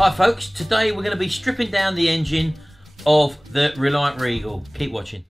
Hi folks, today we're going to be stripping down the engine of the Reliant Regal. Keep watching.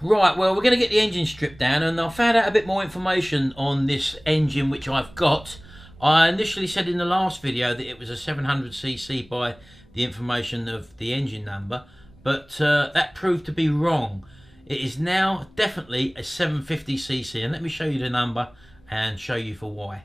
Right, well, we're going to get the engine stripped down, and I found out a bit more information on this engine which I've got. I initially said in the last video that it was a 700cc by the information of the engine number, but uh, that proved to be wrong. It is now definitely a 750cc, and let me show you the number and show you for why.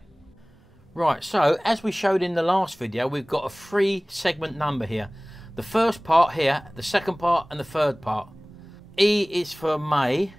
Right, so as we showed in the last video, we've got a three segment number here. The first part here, the second part, and the third part. E is for May,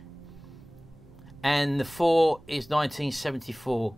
and the 4 is 1974.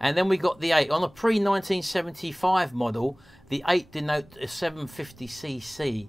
And then we got the 8. On the pre-1975 model, the 8 denotes a 750cc.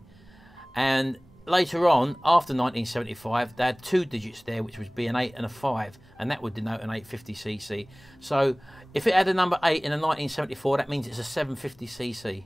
And later on, after 1975, they had two digits there, which would be an 8 and a 5, and that would denote an 850cc. So if it had a number 8 in a 1974, that means it's a 750cc.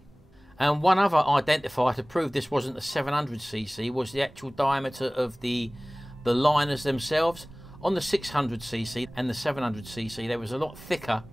And one other identifier to prove this wasn't a 700cc was the actual diameter of the, the liners themselves. On the 600cc and the 700cc, they was a lot thicker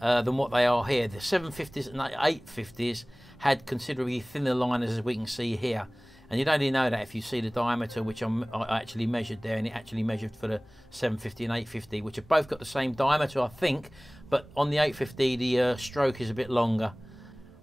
uh, than what they are here. The 750s and 850s had considerably thinner liners, as we can see here. And you'd only know that if you see the diameter, which I'm, i actually measured there, and it actually measured for the 750 and 850, which have both got the same diameter, I think. But on the 850, the uh, stroke is a bit longer.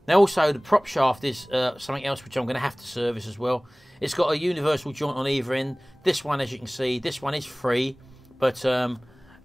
Now also the prop shaft is uh, something else which I'm going to have to service as well. It's got a universal joint on either end. This one as you can see, this one is free but um,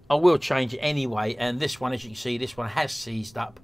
I will change it anyway and this one as you can see, this one has seized up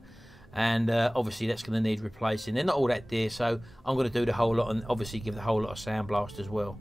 and uh, obviously that's going to need replacing. They're not all that dear so I'm going to do the whole lot and obviously give the whole lot of sandblast as well.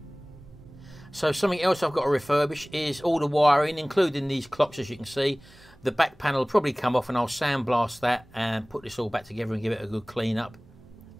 So something else I've got to refurbish is all the wiring including these clocks as you can see the back panel will probably come off and I'll sandblast that and put this all back together and give it a good clean up.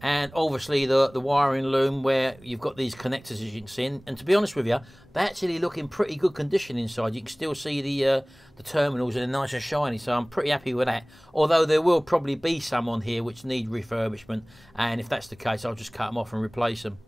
And obviously the, the wiring loom where you've got these connectors as you can see. And, to be honest with you, they actually look in pretty good condition inside. You can still see the uh, the terminals and they're nice and shiny. So I'm pretty happy with that. Although there will probably be some on here which need refurbishment. And if that's the case, I'll just cut them off and replace them.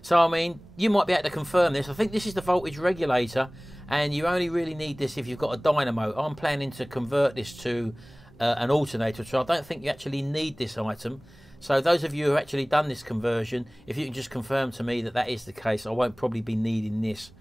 So I mean, you might be able to confirm this. I think this is the voltage regulator and you only really need this if you've got a dynamo. I'm planning to convert this to uh, an alternator, so I don't think you actually need this item. So those of you who have actually done this conversion, if you can just confirm to me that that is the case, I won't probably be needing this.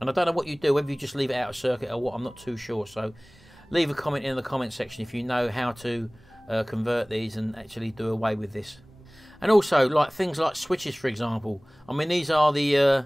And I don't know what you do, whether you just leave it out of circuit or what, I'm not too sure. So leave a comment in the comment section if you know how to uh, convert these and actually do away with this. And also, like things like switches, for example. I mean, these are the uh,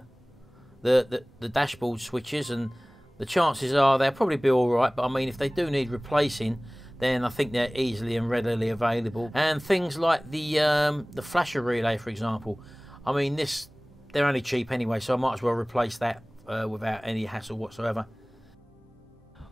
the, the, the dashboard switches, and the chances are they'll probably be all right. But I mean, if they do need replacing, then I think they're easily and readily available. And things like the um, the flasher relay, for example. I mean, this they're only cheap anyway, so I might as well replace that uh, without any hassle whatsoever.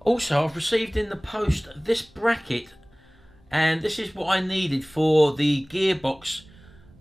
Also, I've received in the post this bracket, and this is what I needed for the gearbox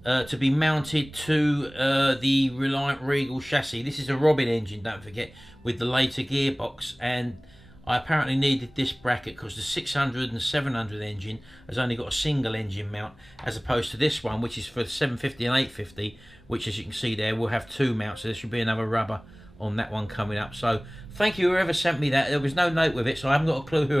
uh, to be mounted to uh, the Reliant Regal chassis. This is a Robin engine, don't forget, with the later gearbox. And I apparently needed this bracket because the 600 and 700 engine has only got a single engine mount, as opposed to this one, which is for the 750 and 850, which as you can see there, will have two mounts. So there should be another rubber on that one coming up. So thank you whoever sent me that. There was no note with it, so I haven't got a clue who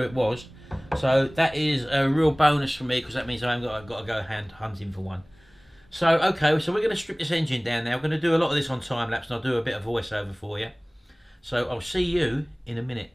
it was. So that is a real bonus for me because that means I haven't got, I've got to go hand hunting for one. So, okay, so we're going to strip this engine down now. We're going to do a lot of this on time lapse and I'll do a bit of voiceover for you. So I'll see you in a minute.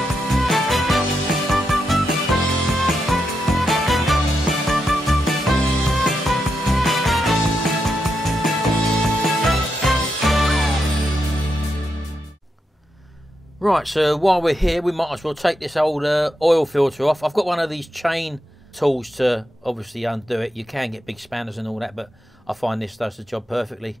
Right, so while we're here, we might as well take this old uh, oil filter off. I've got one of these chain tools to obviously undo it. You can get big spanners and all that, but I find this does the job perfectly.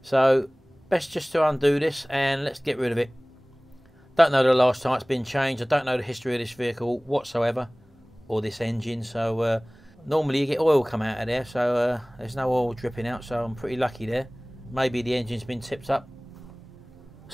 So, best just to undo this and let's get rid of it. Don't know the last time it's been changed. I don't know the history of this vehicle whatsoever, or this engine. So, uh, normally you get oil come out of there, so uh, there's no oil dripping out, so I'm pretty lucky there. Maybe the engine's been tipped up.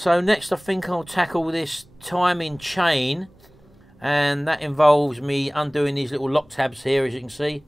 So next I think I'll tackle this timing chain and that involves me undoing these little lock tabs here as you can see.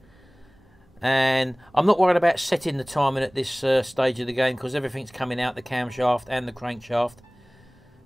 And I'm not worried about setting the timing at this uh, stage of the game because everything's coming out the camshaft and the crankshaft.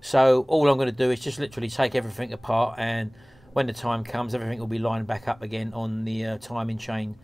So all I'm going to do is just literally take everything apart and when the time comes everything will be lined back up again on the uh, timing chain.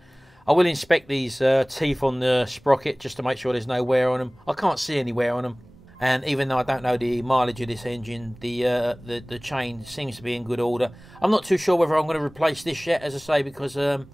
I will inspect these uh, teeth on the sprocket just to make sure there's no wear on them I can't see any wear on them and even though I don't know the mileage of this engine the uh, the, the chain seems to be in good order. I'm not too sure whether I'm going to replace this yet as I say because um,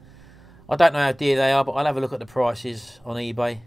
I don't know how dear they are but I'll have a look at the prices on eBay.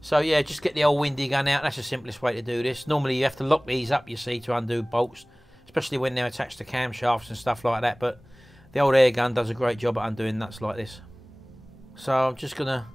So yeah just get the old windy gun out. That's the simplest way to do this. Normally you have to lock these up you see to undo bolts especially when they're attached to camshafts and stuff like that but the old air gun does a great job at undoing nuts like this. So I'm just gonna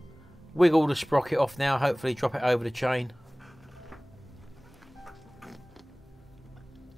wiggle the sprocket off now hopefully drop it over the chain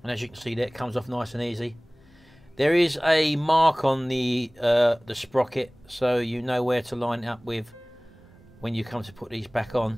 and as you can see there it comes off nice and easy. There is a mark on the uh, the sprocket so you know where to line it up with when you come to put these back on.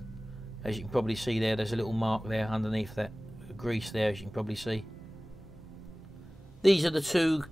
As you can probably see there there's a little mark there underneath that grease there as you can probably see. These are the two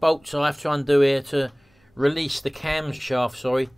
bolts I have to undo here to release the camshaft sorry.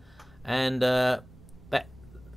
And uh, that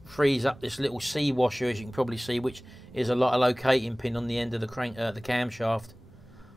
frees up this little C washer as you can probably see which is a lot of locating pin on the end of the crank, uh, the camshaft.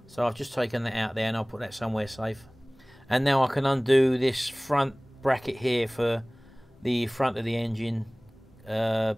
So I've just taken that out there and I'll put that somewhere safe. And now I can undo this front bracket here for the front of the engine uh,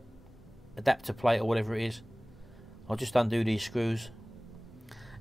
adapter plate or whatever it is. I'll just undo these screws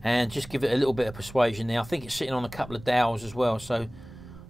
and just give it a little bit of persuasion there. I think it's sitting on a couple of dowels as well, so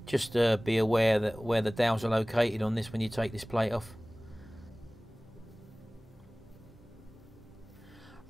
just uh, be aware that where the dowels are located on this when you take this plate off.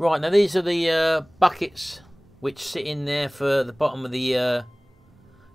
Right, now these are the uh, buckets which sit in there for the bottom of the uh,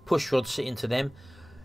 push rod sit into them.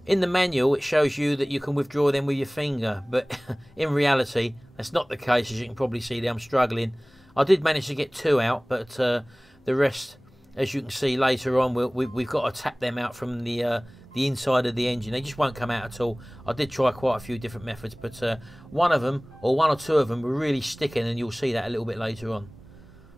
In the manual it shows you that you can withdraw them with your finger, but in reality that's not the case as you can probably see there I'm struggling. I did manage to get two out, but uh, the rest, as you can see later on, we, have got to tap them out from the uh, the inside of the engine. They just won't come out at all. I did try quite a few different methods, but uh, one of them, or one or two of them, were really sticking, and you'll see that a little bit later on.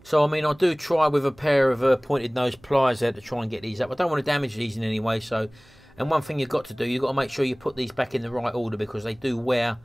So, I mean, I do try with a pair of uh, pointed nose pliers there to try and get these up. I don't want to damage these in any way, so... And one thing you've got to do, you've got to make sure you put these back in the right order because they do wear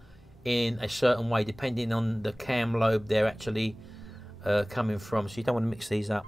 in a certain way depending on the cam lobe they're actually uh, coming from. So you don't want to mix these up.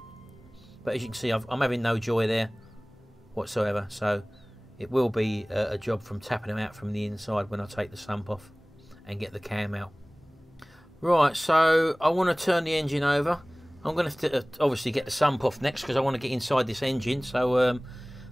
But as you can see, i am having no joy there whatsoever. So it will be a, a job from tapping them out from the inside when I take the sump off and get the cam out. Right, so I want to turn the engine over I'm going to uh, obviously get the sump off next because I want to get inside this engine. So um,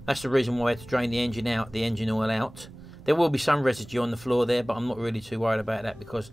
that's the reason why I had to drain the engine out, the engine oil out. There will be some residue on the floor there, but I'm not really too worried about that because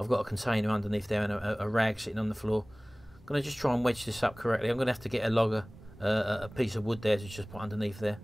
I've got a container underneath there and a, a rag sitting on the floor. I'm going to just try and wedge this up correctly. I'm going to have to get a logger, uh, a piece of wood there to just put underneath there,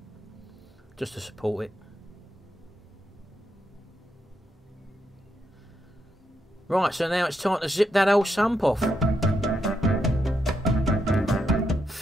just to support it. Right, so now it's time to zip that old sump off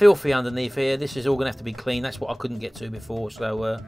filthy underneath here. This is all going to have to be clean. That's what I couldn't get to before. So uh,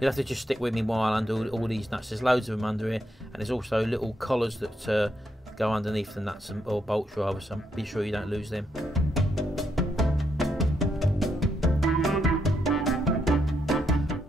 you'll have to just stick with me while I undo all these nuts. There's loads of them under here. And there's also little collars that uh, go underneath the nuts and, or bolts rather. So be sure you don't lose them.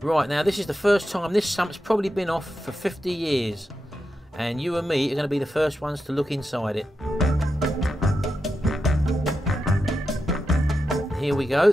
Right, now this is the first time this sump's probably been off for 50 years. And you and me are going to be the first ones to look inside it. Here we go.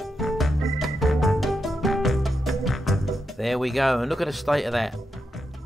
There we go, and look at the state of that.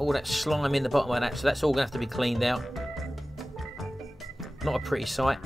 All that slime in the bottom of that, so that's all going to have to be cleaned out. Not a pretty sight.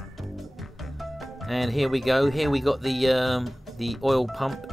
And here we go. Here we got the um, the oil pump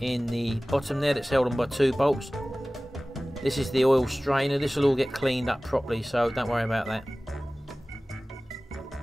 in the bottom there that's held on by two bolts. This is the oil strainer. This will all get cleaned up properly, so don't worry about that.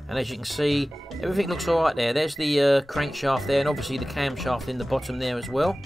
And as you can see, everything looks alright there. There's the uh, crankshaft there, and obviously the camshaft in the bottom there as well.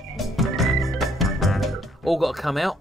All got to come out.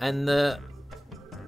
And the,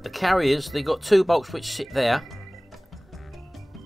the carriers, they got two bolts which sit there.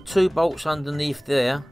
Two bolts underneath there.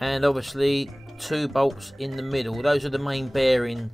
And obviously two bolts in the middle. Those are the main bearing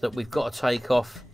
that we've got to take off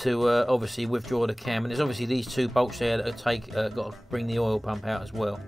to uh, obviously withdraw the cam. And there's obviously these two bolts there that take uh, got to bring the oil pump out as well.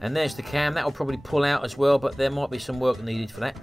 And there's the cam. That will probably pull out as well, but there might be some work needed for that.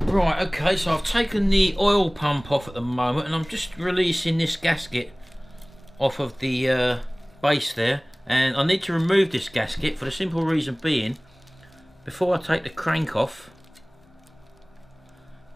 Right, okay, so I've taken the oil pump off at the moment and I'm just releasing this gasket off of the uh, base there and I need to remove this gasket for the simple reason being before I take the crank off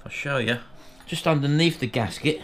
if I show you just underneath the gasket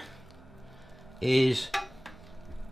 is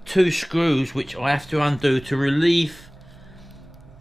two screws which I have to undo to relieve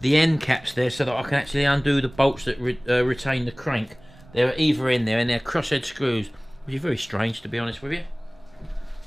the end caps there so that I can actually undo the bolts that re uh, retain the crank. They're either in there and they're crosshead screws which is very strange to be honest with you.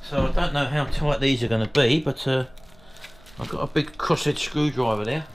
So I don't know how tight these are going to be but uh, I've got a big crosshead screwdriver there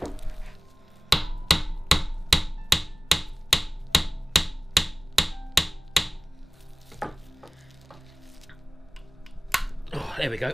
we go.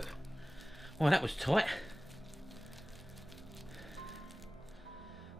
Well, that was tight.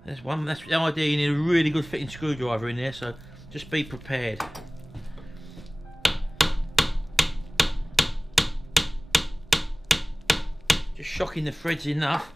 There's one. That's the idea. You need a really good fitting screwdriver in there, so just be prepared. Just shocking the threads enough,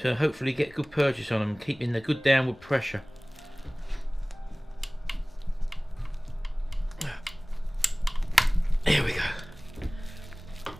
so hopefully get good purchase on them, keeping the good downward pressure.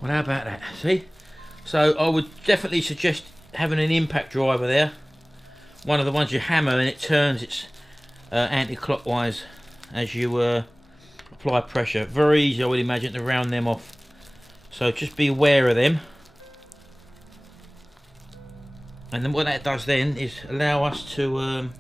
Well, how about that? See? So I would definitely suggest having an impact driver there. One of the ones you hammer and it turns its uh, anti-clockwise as you uh, apply pressure. Very easy, I would imagine, to round them off. So just be aware of them. And then what that does then is allow us to um,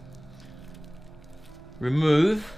remove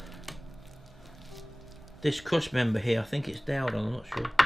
this cross member here. I think it's dowel on, I'm not sure.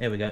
There we go.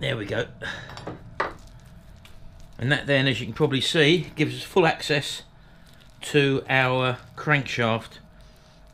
There we go. And that then, as you can probably see, gives us full access to our crankshaft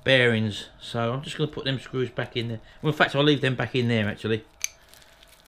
bearings. So I'm just going to put them screws back in there. Well, in fact, I'll leave them back in there, actually.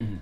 Mm.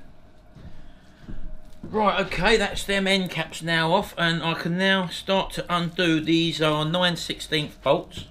Right, okay, that's them end caps now off, and I can now start to undo. These are 9 16th bolts,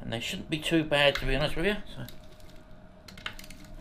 and they shouldn't be too bad, to be honest with you. So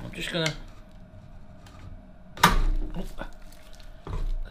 I'm just gonna.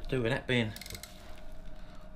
Do with that being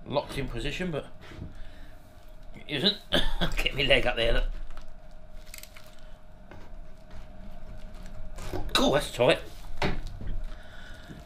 locked in position, but it isn't. Get my leg up there. Look. Cool, that's tight.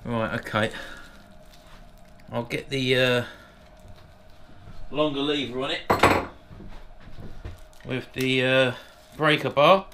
Right, okay. I'll get the uh, longer lever on it with the uh, breaker bar.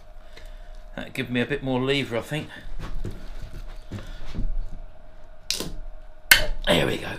That gives me a bit more lever, I think. There we go.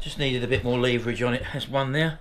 Just needed a bit more leverage on it. There's one. There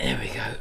we go.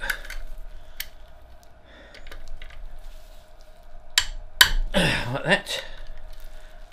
like that.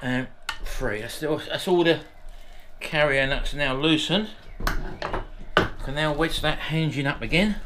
And free. That's, all the carrier nuts now loosened. I can now wedge that hinging up again.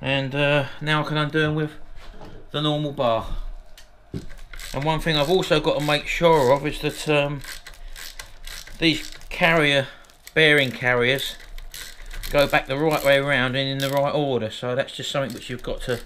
And uh, now I can undo them with the normal bar. And one thing I've also got to make sure of is that um, these carrier bearing carriers go back the right way around and in the right order. So that's just something which you've got to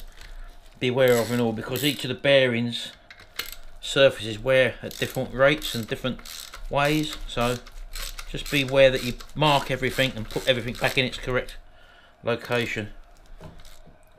be aware of and all because each of the bearings surfaces wear at different rates and different ways so just be aware that you mark everything and put everything back in its correct location.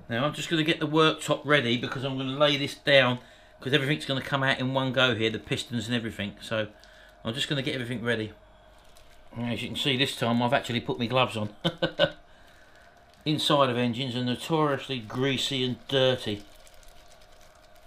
Now I'm just going to get the worktop ready because I'm going to lay this down because everything's going to come out in one go here the pistons and everything so I'm just going to get everything ready. As you can see this time I've actually put my gloves on. Inside of engines are notoriously greasy and dirty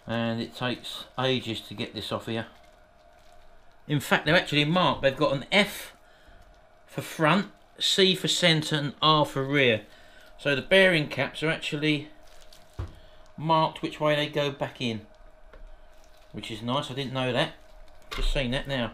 and it takes ages to get this off here In fact, they're actually marked. They've got an F for front, C for centre, and R for rear. So the bearing caps are actually marked which way they go back in. Which is nice. I didn't know that. Just seen that now.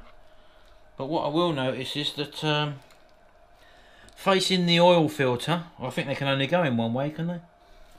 But what I will notice is that um, facing the oil filter, I think they can only go in one way, can they?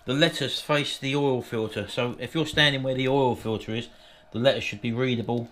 The letters face the oil filter. So if you're standing where the oil filter is, the letters should be readable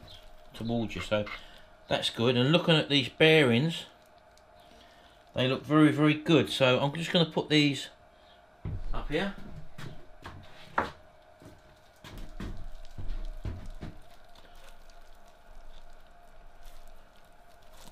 towards you. So that's good. And looking at these bearings, they look very, very good. So I'm just going to put these up here.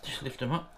Just lift them up.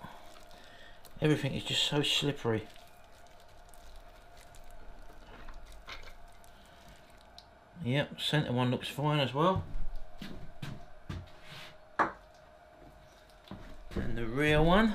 Everything is just so slippery. Yep, centre one looks fine as well. And the rear one.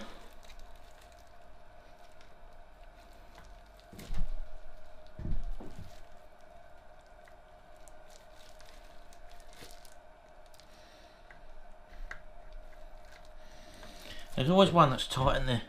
There's always one that's tight in there.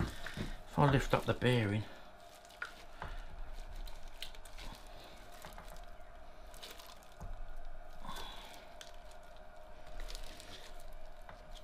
If I lift up the bearing,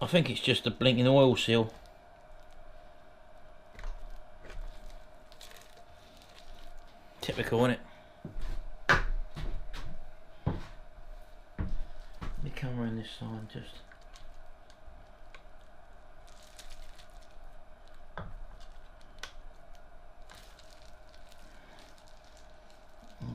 I think it's just a blinking oil seal. Typical, isn't it? Let me come around this side just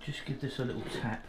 just give this a little tap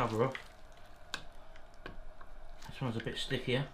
cover off this one's a bit stickier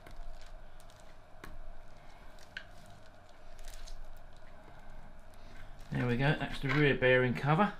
There we go, that's the rear bearing cover.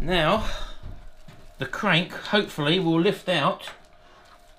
Now, the crank hopefully will lift out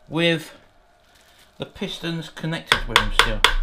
with the pistons connected with them still.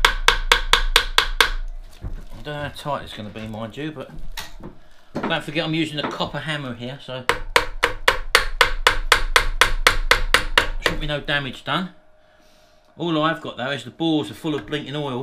Don't know how tight it's going to be, mind you, but don't forget I'm using a copper hammer here, so shouldn't be no damage done. All I've got though is the balls are full of blinking oil.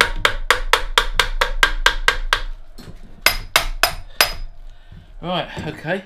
Right, okay.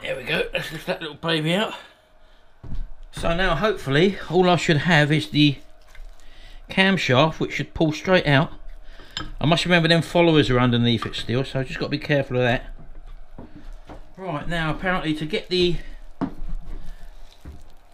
There we go, let's lift that little baby out. So now hopefully all I should have is the camshaft which should pull straight out. I must remember them followers are underneath it still so I've just got to be careful of that. Right now apparently to get the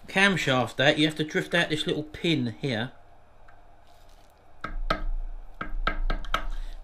camshaft out, you have to drift out this little pin here.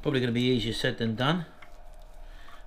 Probably going to be easier said than done.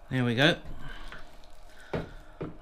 There we go.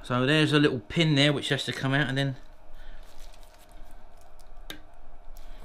So there's a little pin there which has to come out and then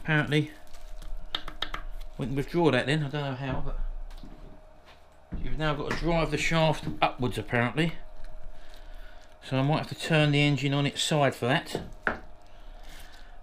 apparently we can withdraw that then, I don't know how but you've now got to drive the shaft upwards apparently so I might have to turn the engine on its side for that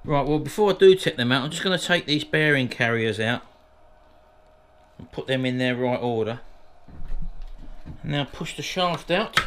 Right, well before I do take them out, I'm just going to take these bearing carriers out and put them in their right order. Now push the shaft out.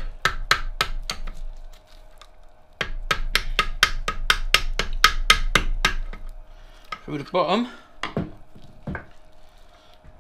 Through the bottom.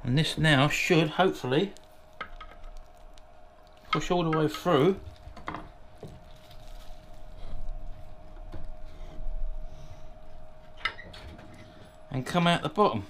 And this now should hopefully push all the way through and come out the bottom.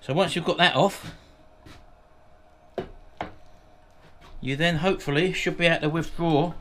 So once you've got that off, you then hopefully should be able to withdraw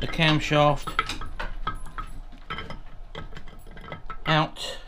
the camshaft out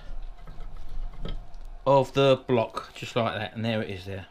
of the block just like that and there it is there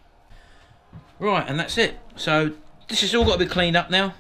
right and that's it so this has all got to be cleaned up now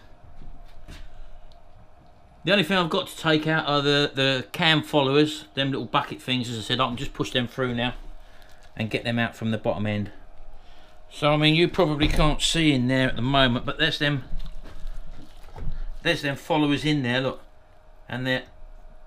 the only thing I've got to take out are the, the cam followers, them little bucket things, as I said, I can just push them through now and get them out from the bottom end. So I mean you probably can't see in there at the moment, but there's them there's them followers in there, look. And they're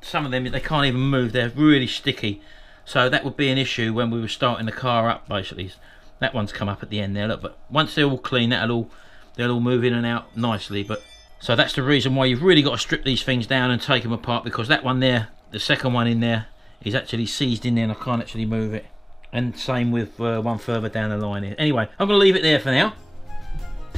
some of them they can't even move, they're really sticky. So that would be an issue when we were starting the car up basically. That one's come up at the end there, look, but once they're all clean that'll all they'll all move in and out nicely. But so that's the reason why you've really got to strip these things down and take them apart because that one there, the second one in there, is actually seized in there and I can't actually move it and same with uh, one further down the line here. Anyway, I'm going to leave it there for now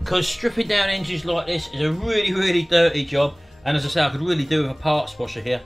because stripping down engines like this is a really, really dirty job. And as I say, I could really do with a parts washer here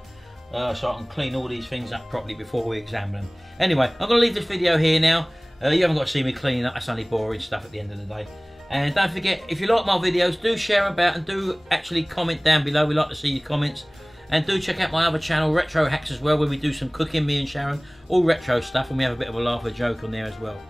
uh, so I can clean all these things up properly before we examine them. Anyway, I'm going to leave this video here now. Uh, you haven't got to see me cleaning up, that's only boring stuff at the end of the day. And don't forget, if you like my videos, do share about and do actually comment down below. We like to see your comments. And do check out my other channel, RetroHax as well, where we do some cooking, me and Sharon. All retro stuff, and we have a bit of a laugh, a joke on there as well.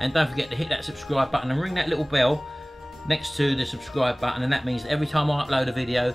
And don't forget to hit that subscribe button and ring that little bell next to the subscribe button. And that means that every time I upload a video,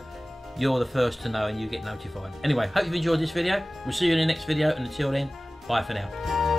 you're the first to know and you get notified. Anyway, hope you've enjoyed this video. We'll see you in the next video. And until then, bye for now.